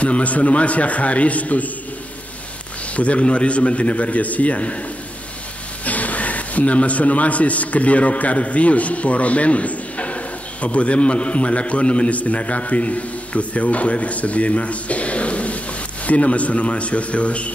Να μας ονομάσει αχαρίστους που δεν γνωρίζουμε την ευεργεσία. Να μας ονομάσει σκληροκαρδίους πορωμένους όπου δεν μαλακώνουμε στην αγάπη του Θεού που έδειξε δι' εμάς τι να μας ονομάσει ο Θεός;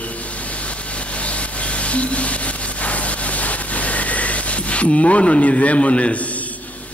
Μόνον οι δαίμονες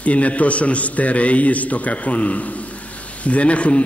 είναι τόσο στερεοί στο κακόν. Δεν έχουν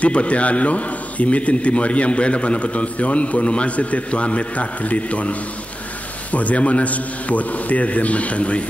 τίποτε άλλο η μη την τιμωρία που έλαβαν από τον Θεό που ονομάζεται το αμετάκλητον. Ο δαίμονας ποτέ δεν μετανοεί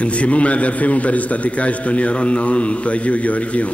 ενθυμούμε αδερφοί μου περιστατικά στον Ιερών Ναών του Αγίου Γεωργίου.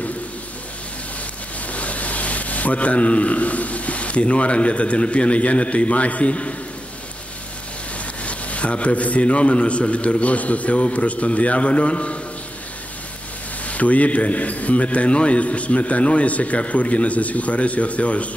Όταν την ώρα για την οποία γίνεται η μάχη απευθυνόμενος ο λειτουργός του Θεού προς τον διάβολο του είπε μετανόησες, μετανόησε κακούργη να σε συγχωρέσει ο Θεός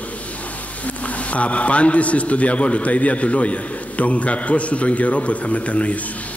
απάντησε στο διαβόλου τα ίδια του λόγια. Τον κακό σου τον καιρό που θα μετανοήσω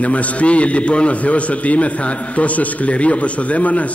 να μας πει λοιπόν ο Θεός ότι είμαι θα τόσο σκληρή όπως ο δαίμονας;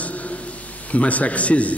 Μας αξίζει.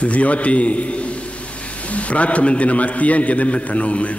Διότι πράττουμε την αμαρτία και δεν μετανοούμε.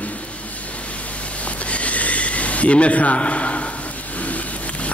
Είμαι θα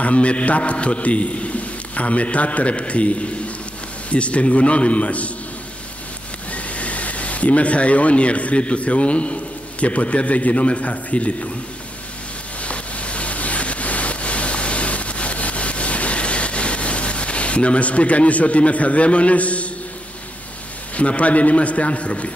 αμετάπτωτη αμετάτρεπτη στην γνώμη μας. Είμαι θα αιώνιοι εχθροί του Θεού και ποτέ δεν γινόμεθα φίλοι Του να μας πει κανείς ότι είμαι θα δαίμονες να πάλι είμαστε άνθρωποι.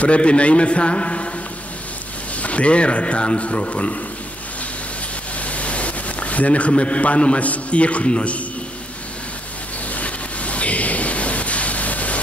Πρέπει να είμαι θα πέρατα ανθρώπων. Δεν έχουμε πάνω μας ίχνος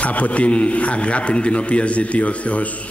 από την αγάπη την οποία ζητεί ο Θεός.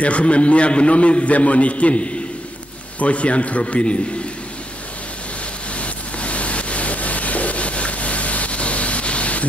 Έχουμε μια γνώμη δαιμονική όχι ανθρωπίνη.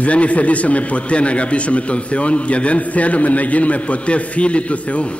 Δεν θελήσαμε ποτέ να αγαπήσουμε τον Θεό και δεν θέλουμε να γίνουμε ποτέ φίλοι του Θεού.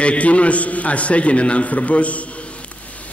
Εκείνος ας έγινε άνθρωπος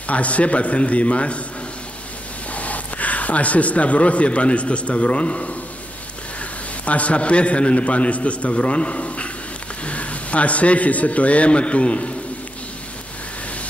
ας έπαθεν δι' μας ας εσταυρώθη επάνω στο σταυρό ας απέθανε επάνω στο σταυρό ας έχισε το αίμα του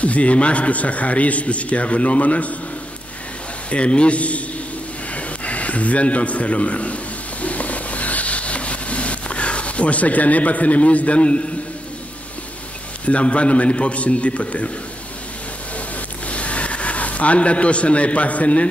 διημάς τους αχαρίστους και αγνώμονας. Εμείς δεν τον θέλουμε. Όσα και αν έπαθεν εμείς δεν λαμβάνουμε υπόψη τίποτε. Άλλα τόσα να επάθαινε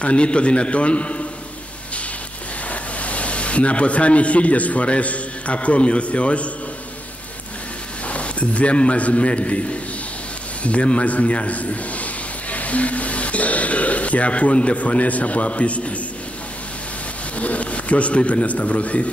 αν είναι το δυνατόν να αποθάνει χίλιες φορές ακόμη ο Θεός δεν μας μέλει δεν μας νοιάζει. Και ακούνται φωνές από απίστους. Ποιος του είπε να σταυρωθεί;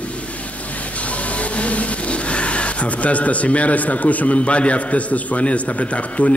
Αυτά στα σημέρα θα ακούσουμε πάλι αυτές τις φωνές. Θα πεταχτούν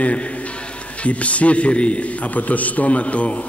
οι ψήθυροι από το στόμα το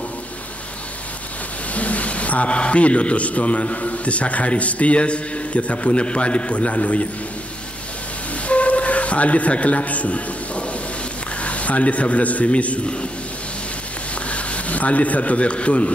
απίλωτο στόμα της αχαριστίας και θα πούνε πάλι πολλά λόγια άλλοι θα κλάψουν. Άλλοι θα βλασφημίσουν. Άλλοι θα το δεχτούν.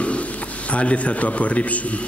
Άλλοι θα το απορρίψουν.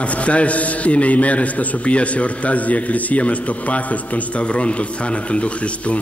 Αυτές είναι οι μέρες τας οποίες εορτάζει η Εκκλησία μας το πάθος των σταυρών των θάνατων του Χριστού.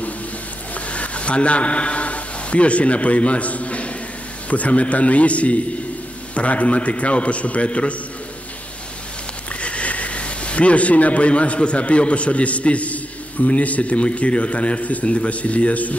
Αλλά ποιος είναι από εμάς που θα μετανοήσει πραγματικά όπως ο Πέτρος; Ποιος είναι από εμάς που θα πει όπως ο ληστής μνήσετε μου Κύριε όταν έρθεις στην τη βασιλεία σου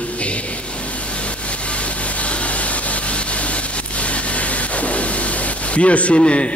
Ποιος είναι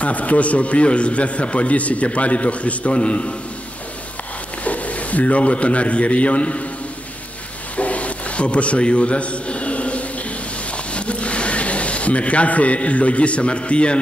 αυτός ο οποίος δεν θα πωλήσει και πάλι το Χριστόν λόγω των αργυρίων όπως ο Ιούδας με κάθε λογή αμαρτία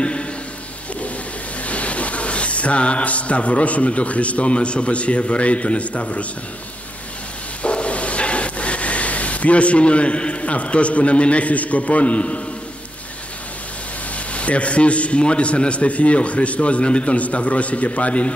θα σταυρώσουμε τον Χριστό μας όπως οι Εβραίοι τον εσταύρωσαν. Ποιος είναι αυτός που να μην έχει σκοπό ευθύς μόλις αναστεθεί ο Χριστός να μην τον σταυρώσει και πάλι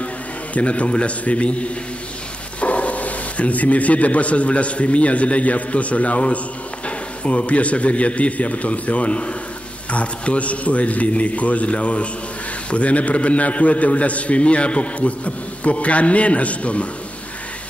και να τον βλασφημεί. Ενθυμηθείτε πόσας βλασφημίας λέγει αυτός ο λαός ο οποίος ευεργετήθη από τον Θεό αυτός ο ελληνικός λαός που δεν έπρεπε να ακούεται βλασφημία από, από κανένα στόμα.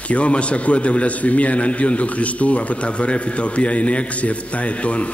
Και όμως ακούεται βλασφημία εναντίον του Χριστού από τα βρέφη τα οποία είναι 6-7 ετών.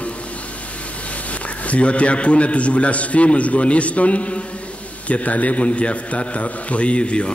Διότι ακούνε τους βλασφήμους γονείς των και τα λέγουν και αυτά το ίδιο.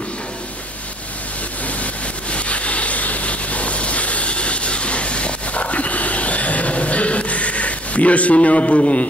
Ποιος είναι όπου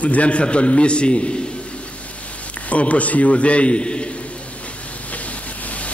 δεν θα τολμήσει όπως οι Ιουδαίοι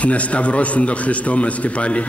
να σταυρώσουν τον Χριστό μας και πάλι.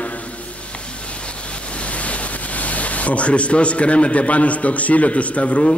Ο Χριστός κρέμεται πάνω στο ξύλο του σταυρού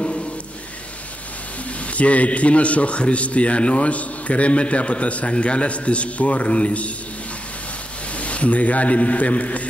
και εκείνος ο χριστιανός κρέμεται από τα σαγκάλα της πόρνης. Μεγάλη Πέμπτη.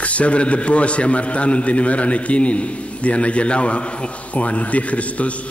Ξέρετε πόσοι αμαρτάνουν την ημέρα εκείνη για να γελάω ο, ο Αντίχριστος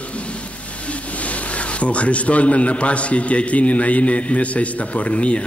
ο Χριστός με να πάσχει και εκείνη να είναι μέσα στα πορνεία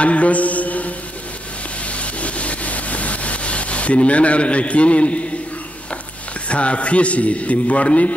άλλος την ημέρα εκείνη θα αφήσει την πόρνη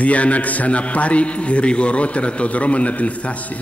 για να ξαναπάρει γρηγορότερα το δρόμο να την φτάσει.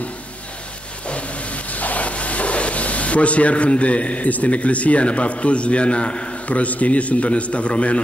Πόσοι έρχονται στην εκκλησία από αυτούς για να προσκυνήσουν τον εσταυρωμένο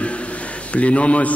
πλην όμως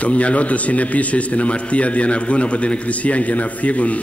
το μυαλό τους είναι πίσω στην αμαρτία για να βγουν από την εκκλησία και να φύγουν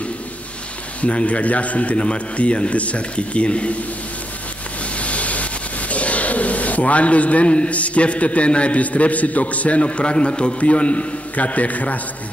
να αγκαλιάσουν την αμαρτία της αρκική. Ο άλλος δεν σκέφτεται να επιστρέψει το ξένο πράγμα το οποίο κατεχράστη.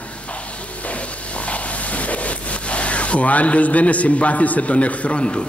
Ο άλλος δεν συμπάθησε τον εχθρόν του.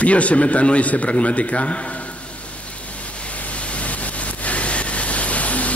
Ποιος σε μετανόησε πραγματικά;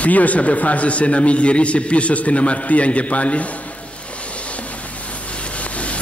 Ποιος απεφάσισε να μην γυρίσει πίσω στην αμαρτία και πάλι;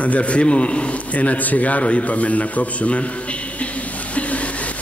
Αδερφοί μου ένα τσιγάρο είπαμε να κόψουμε.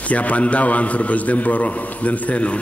Και απαντά ο άνθρωπος δεν μπορώ, δεν θέλω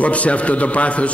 κόψε αυτό το πάθος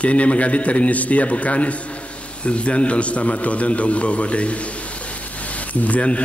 και είναι η μεγαλύτερη νηστεία που κάνεις. Δεν τον σταματώ, δεν τον κόβω λέει δεν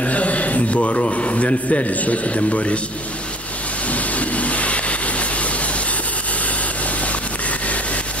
μπορώ, δεν θέλεις, όχι δεν μπορείς.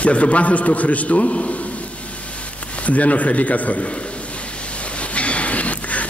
Και το πάθος του Χριστού δεν ωφελεί καθόλου.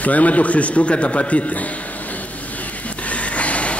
Το αίμα του Χριστού καταπατείται.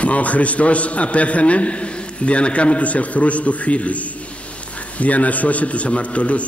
Μα ο Χριστός απέθανε για να κάνει τους εχθρούς του φίλους για να σώσει τους αμαρτωλούς.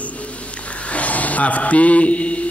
Αυτοί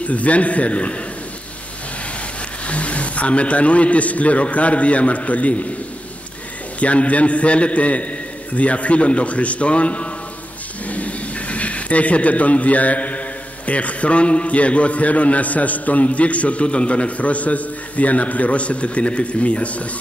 δεν θέλουν αμετανόητη σκληροκάρδια αμαρτωλή και αν δεν θέλετε διαφύλων των Χριστών έχετε τον δια εχθρών και εγώ θέλω να σας τον δείξω τούτον τον εχθρό σας για να πληρώσετε την επιθυμία σας.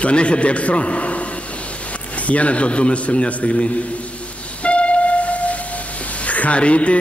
Τον έχετε εχθρό για να το δούμε σε μια στιγμή. Χαρείτε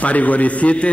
παρηγορηθείτε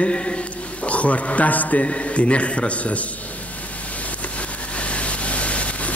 χορτάστε την έχθρα σας.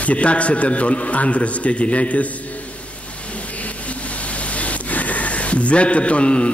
Κοιτάξτε τον άντρες και γυναίκες. Δέτε τον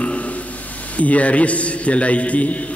ιερείς και λαϊκοί.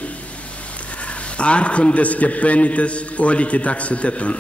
Άρχοντες και πένιτες όλοι κοιτάξτε τον.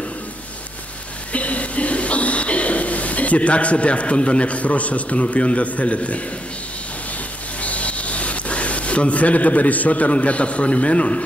Κοιτάξτε αυτόν τον εχθρό σας τον οποίο δεν θέλετε τον θέλετε περισσότερον καταφρονημένον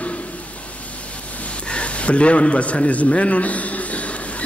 πλέον βασανισμένον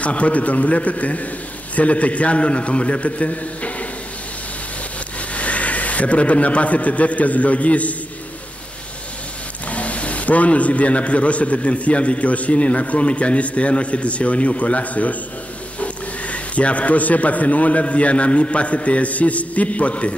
από ό,τι τον βλέπετε θέλετε κι άλλο να τον βλέπετε. Έπρεπε να πάθετε τέτοιας λογής πόνους για να πληρώσετε την Θεία Δικαιοσύνη ακόμη κι αν είστε ένοχοι της αιωνίου κολάσεως. Και αυτός έπαθε όλα για να μην πάθετε εσείς τίποτε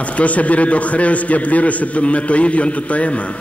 αυτός έπειρε το χρέος και πλήρωσε το, με το ίδιο του το αίμα.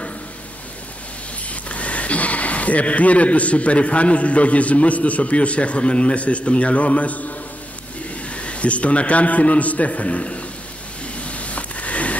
Επήρε τους υπερηφάνους λογισμούς τους οποίους έχουμε μέσα στο μυαλό μας εις τον ακάνθινον Στέφανον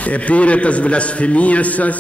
επήρε τας βλασφημίας σας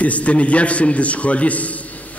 εις την γεύση της σχολής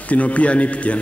την οποία νύπηκε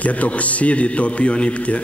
και το ξύδι το οποίο νύπηκε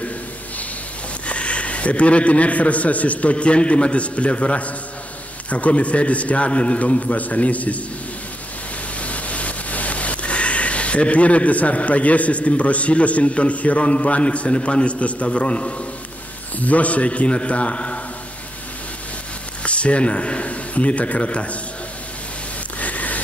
Επήρε την έχθρασα στο κέντημα της πλευράς. Ακόμη θέλεις κι άλλον να τον βασανίσεις. Επήρε τις αρπαγές στην προσήλωση των χειρών που άνοιξαν πάνω στο σταυρό. Δώσε εκείνα τα ξένα μη τα κρατάς.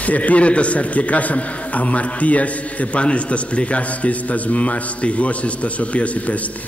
Επήρε τα σαρκικά αμαρτίας επάνω στα πληγάς και στα μαστιγώσεις τα οποία υπέστη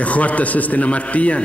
εχόρτασε στην αμαρτία.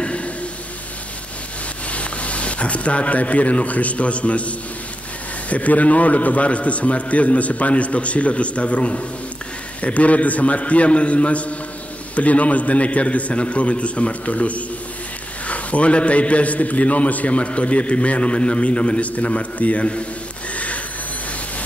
Αυτά τα επήρε ο Χριστός μας. Επήραν όλο το βάρος της αμαρτίας μας επάνω στο ξύλο του Σταυρού. Επήρε τις αμαρτία μας πλην όμως δεν εκέρδισαν ακόμη τους αμαρτωλούς. Όλα τα υπέστη πλην όμως η αμαρτωλή επιμένουμε να μείνουμε στην αμαρτία.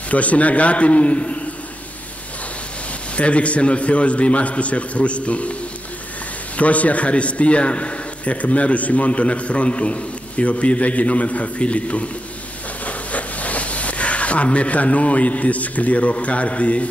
Το συναγάπη έδειξε ο Θεός διημάς τους εχθρούς του τόση αχαριστία εκ μέρους ημών των εχθρών του οι οποίοι δεν γινόμεθα φίλοι του. Αμετανόητοι σκληροκάρδιοι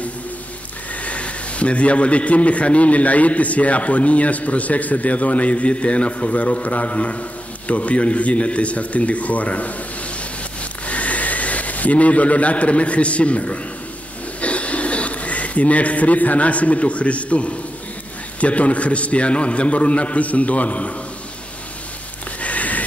με διαβολική μηχανή λαή της Ιαπωνίας. Προσέξτε εδώ να δείτε ένα φοβερό πράγμα το οποίο γίνεται σε αυτήν τη χώρα. Είναι ειδωλολάτρε μέχρι σήμερα. Είναι εχθροί θανάσιμοι του Χριστού και των χριστιανών. Δεν μπορούν να ακούσουν το όνομα.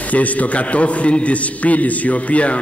Και στο κατόφλιν της πύλης η οποία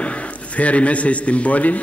φέρει μέσα στην πόλη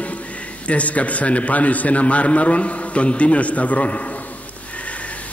έσκαψαν επάνω σε ένα μάρμαρο των τίμιων σταυρών.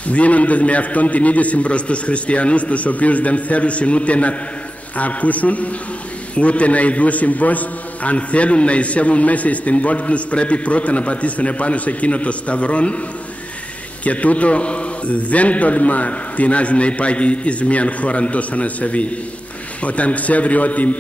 Δίνοντας με αυτόν την είδηση προς τους χριστιανούς τους οποίους δεν θέλουν ούτε να ακούσουν ούτε να ειδούσουν πως αν θέλουν να εισέβουν μέσα στην πόλη τους πρέπει πρώτα να πατήσουν επάνω σε εκείνο το σταυρό και τούτο δεν τολμά την να υπάρχει εις μιαν χώρα τόσο να σεβεί όταν ξέρει ότι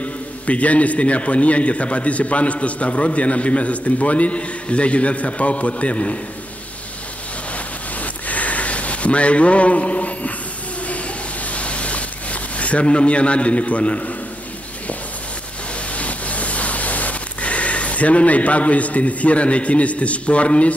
πηγαίνει στην Ιαπωνία και θα πατήσει πάνω στο σταυρό για να μπει μέσα στην πόλη λέγει δεν θα πάω ποτέ μου μα εγώ φέρνω μια άλλη εικόνα. Θέλω να υπάρχω στην θύρα εκείνης της πόρνης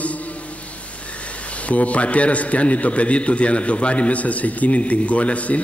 που ο πατέρας πιάνει το παιδί του για να το βάλει μέσα σε εκείνη την κόλαση.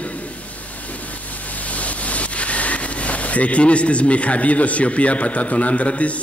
Εκείνης της Μιχαλίδος η οποία πατά τον άντρα της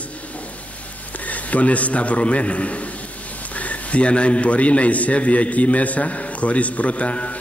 των εσταυρωμένων για να μπορεί να εισέβει εκεί μέσα χωρίς πρώτα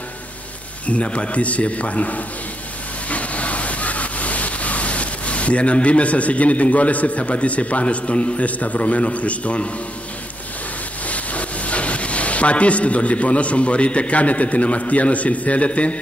να πατήσει επάνω. Για να μπει μέσα σε εκείνη την κόλαση θα πατήσει επάνω στον εσταυρωμένο Χριστόν πατήστε τον λοιπόν όσο μπορείτε. Κάνετε την αμαρτία όσοι θέλετε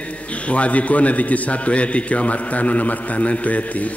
ο αδικών αδικησά το έτη και ο αμαρτάνων αμαρτανά το έτη.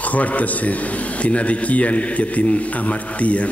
Χόρτασε την αδικία και την αμαρτία.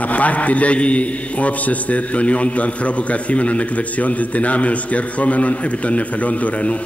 Απάρτη λέγει όψεστε των ιών του ανθρώπου καθήμενων εκ δεξιών της δυνάμεως και ερχόμενων επί των νεφελών του ουρανού.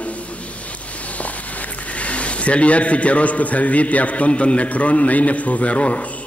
Θέλει έρθει καιρός που θα δείτε αυτόν των νεκρών να είναι φοβερός,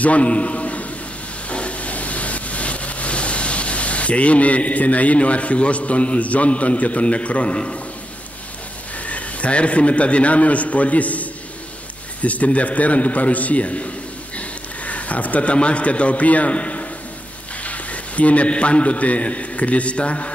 ζών και, είναι, και να είναι ο αρχηγός των ζώντων και των νεκρών. Θα έρθει με τα δυνάμεως πολλής στην Δευτέρα του παρουσία. Αυτά τα μάτια τα οποία είναι πάντοτε κλειστά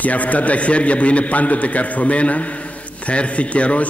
και αυτά τα χέρια που είναι πάντοτε καρφωμένα θα έρθει καιρός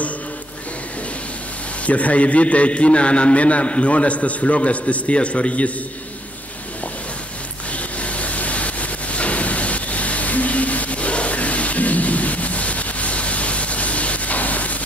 και θα δείτε εκείνα αναμένα με όλα στα σφλόγα της Θείας Οργής.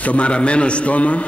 Το μαραμένο στόμα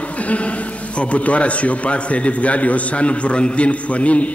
όπου τώρα σιωπά θέλει βγάλει ως σαν βροντίν φωνή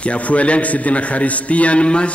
και αφού ελέγξει την αχαριστία μας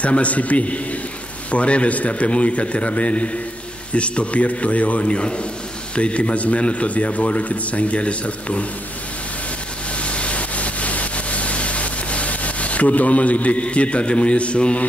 θα μας πει πορεύεστε απ' εμού οι κατεραμένοι εις το πύρ το αιώνιο το ετοιμασμένο το διαβόλο και τις αγγέλες αυτού τούτο όμως κοίτατε μου Ιησού μου.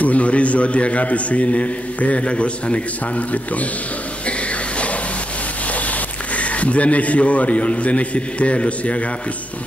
Γνωρίζω ότι η αγάπη σου είναι πέλαγος ανεξάντλητο δεν έχει όριο, δεν έχει τέλος η αγάπη σου.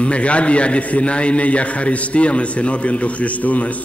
Μεγάλη αληθινά είναι η αχαριστία μας ενώπιον του Χριστού μας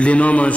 πλην όμως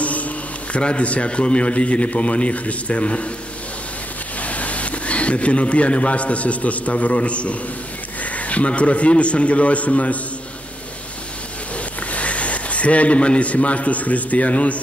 κράτησε ακόμη ολίγην υπομονή Χριστέ μου με την οποία ανεβάστασε στο σταυρόν σου. Μακροθύμησον και δώσε μας θέλημαν εις εμάς τους χριστιανούς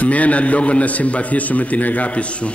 με έναν λόγο να συμπαθήσουμε την αγάπη σου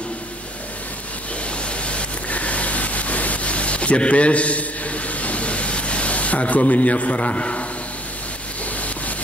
και πες ακόμη μια φορά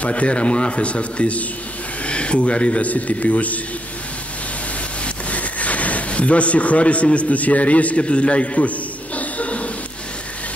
πατέρα μου άφες αυτής που γαρίδας η τυπιούση. Δώσει συγχώρηση στους ιερείς και τους λαϊκούς.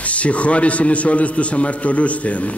Συγχώρηση εις όλους τους αμαρτωλούς Θεέ μου.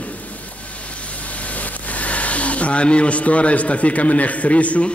Αν ως τώρα εσταθήκαμε εχθροί σου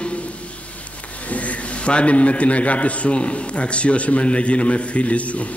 πάλι με την αγάπη σου αξιώσαμε να γίνουμε φίλοι σου.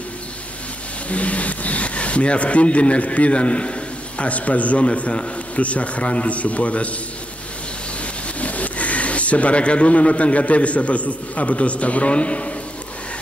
Με αυτήν την ελπίδα ασπαζόμεθα τους αχράντους σου πόδας σε παρακαλούμε όταν κατέβεις από το σταυρό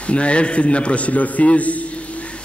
να έρθεις να προσιλωθείς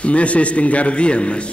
μέσα στην καρδία μας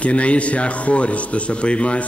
και να είσαι αχώριστος από εμάς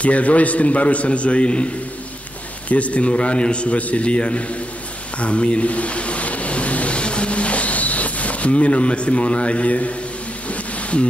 και εδώ στην παρούσα ζωή και στην ουράνιο σου βασιλεία. Αμήν. Μείνω με θυμόν Άγιε,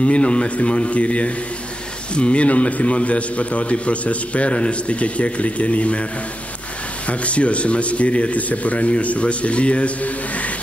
μείνω με θυμόν Κύριε, μείνω με θυμόν Δέσποτα ότι προς εσπέρανεστε και κέκλικεν η ημέρα. Αξίωσε μας Κύριε της επουρανίου σου βασιλείας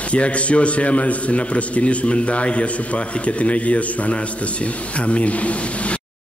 και αξιώσε μας να προσκυνήσουμε τα Άγια σου πάθη και την Αγία σου Ανάσταση. Αμήν.